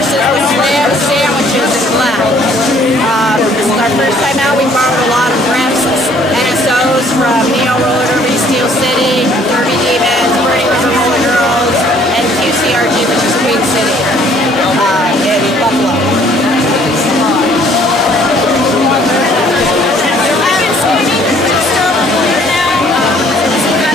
versus the sandwiches in black. Um, this is our first time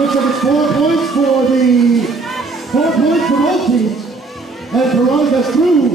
Looks like it's four points for the four points for both teams. And Veronica's through.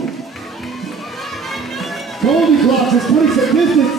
Goldie Clocks is putting some distance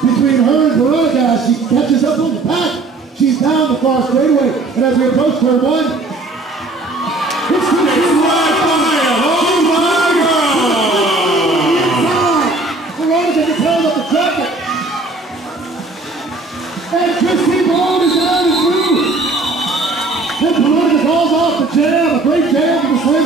between her and Veronica as she catches up on the pack. She's down the far straightaway. And as we approach turn one,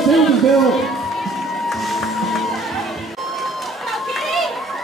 the Bill.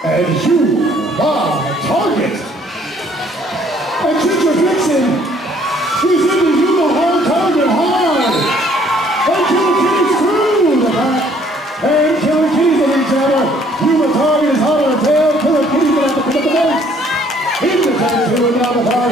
And you are target. And Ginger Vixen is in the Yuma hard target hard. And Killer Kitty's through the back. And Killer Kitty's the lead jammer. Yuma target is hot on her tail. Killer Kitty's gonna have to pick up the base. Into turn two and down the far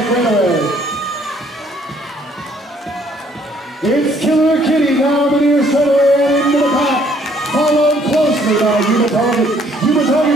It's Killer Kitty now the near and into the pack. Followed closely by Yuma target.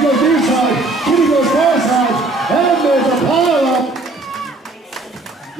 Goes near side. Kitty goes far side. And there's a pile up.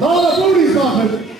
Lot of booties bumping.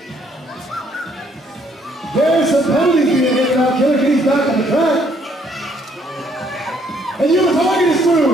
There's some penalties being hit now. Killer Kitty's back on the track. And Yuma is through.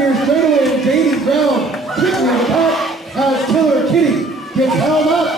Near straightaway ground. Quickly in the as Killer Kitty gets held up.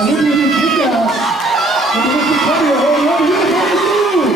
Olivia needs kick out. And Olivia Cuddy a hold on. Yuma target through.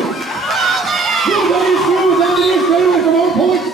Through down the near straightaway for more points.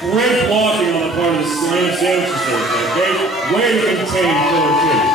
Great blocking on the part of the Slam Sandwich Association. Great way to contain Killer Kitty.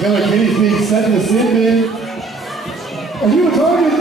Killer Kitty's being sent to the sin And were target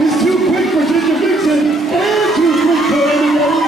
is too quick for Ginger and too quick for everybody.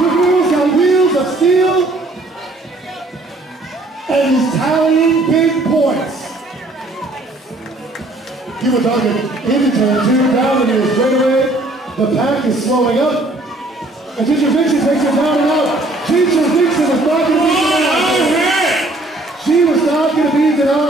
The girls got wheels of steel and is tallying big points. You were talking into turn two, down the near straightaway. The pack is slowing up. And Ginger Vixen takes it down and out. Ginger is not going to be denied. She was not going to be denied.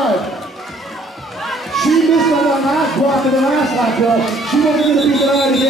Last block in the last lap, girl. She wasn't going to be denied again.